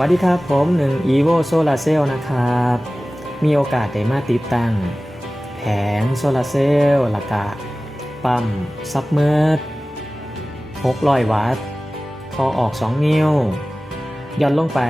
วัสดีครับ ผมหนึ่ง evo solar cell นะครับ มีโอกาสได้มาติดตั้ง แผงโซลาร์เซลล์ล้วก็ปั๊ม ซับเมอร์600 วัตต์ทอออก 2 นิ้ว ย่อนลงไป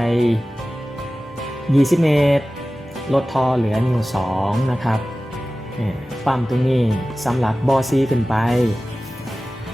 20 เมตร ลดทอเหลือนิ้ว 2 นะครับ ปั๊มตรงนี้สำหรับบอซีขึ้นไป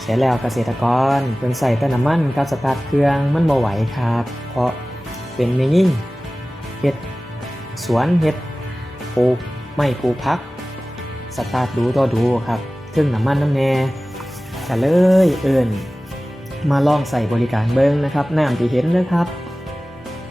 เสร็จแล้วเกษตรกรเพิ่นใส่แต่น้ำมันกับสตาร์ทเครื่องมันบ่ไหวครับ เพราะ เป็นไม่ยิ่งเฮ็ดสวนเฮ็ดปลูกไม่ปลูกพัก สตาร์ทดูต่อดูครับถึงน้ำมันน้ำแน่ก็เลยเอิญมาลองใส่บริการเบิ้งนะครับน้ำที่เห็นนะครับ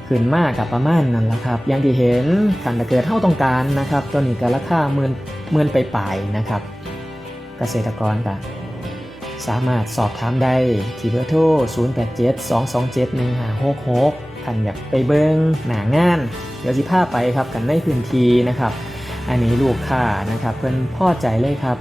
ขึ้นมากกับประมาณนั้นแหละครับ อย่างที่เห็นขันตะเกิดเท่าต้องการนะครับตัวนี้ก็ราคาหมื่นหมื่นไปปลายนะครับ เกษตรกรก็ สามารถสอบถามได้ที่เบอร์โทร 0872271566ท่านอยากไปเบิ้งหนางาน เดี๋ยวสิพาไปครับกันในพื้นที่นะครับ อันนี้ลูกค้านะครับ เพิ่นพ่อใจเลยครับ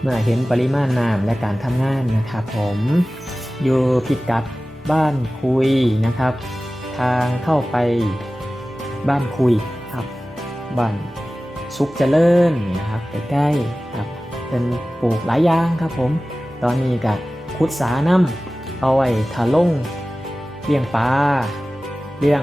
เมื่อเห็นปริมาณน้ำและการทำงานนะครับผมอยู่พิกัดบ้านคุยนะครับ ทางเข้าไปบ้านคุยครับบ้านสุขเจริญนะครับใกล้ๆครับเป็นปลูกหลายอย่างครับผม ตอนนี้กับขุดสาน้ำเอาไว้ทาลงเลี้ยงปลาเลี้ยง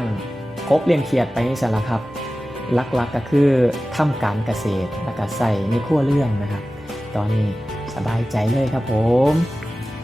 กบเลี้ยงเขียดไปนี่สละครับหลักๆกก็คือทำการเกษตรแล้วก็ใส่ในครัวเรื่องนะครับ ตอนนี้สบายใจเลยครับผม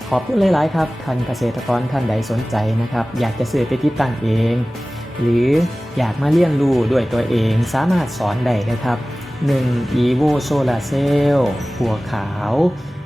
ขอบคุณหลาย ๆ ครับท่านเกษตรกรท่านใดสนใจนะครับ อยากจะซื้อไปติดตั้งเอง หรืออยากมาเรียนรู้ด้วยตัวเองสามารถสอนได้นะครับ 1 evo solar cell หัวขาว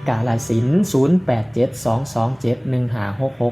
กาลสิน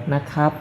0872271566 นะครับ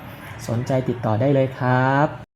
สนใจติดต่อได้เลยครับ